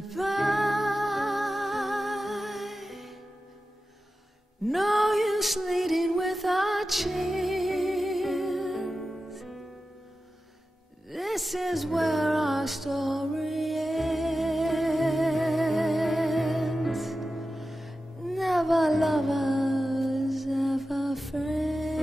goodbye. No use leading with our chains. This is where our story ends. Never lovers, ever friends.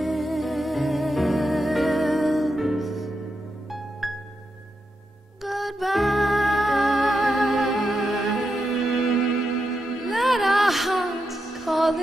Goodbye.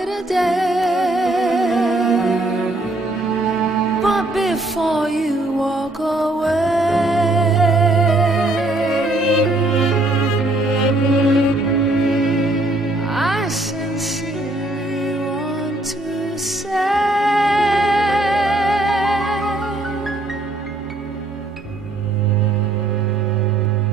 It a day. But before you walk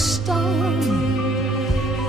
storm,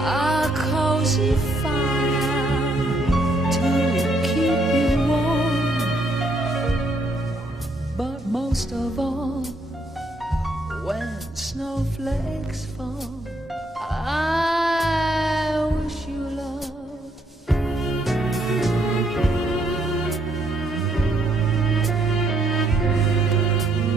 a cozy fire to keep you warm. But most of all, when snowflakes fall.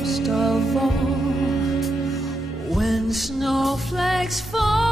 most of all when snowflakes fall.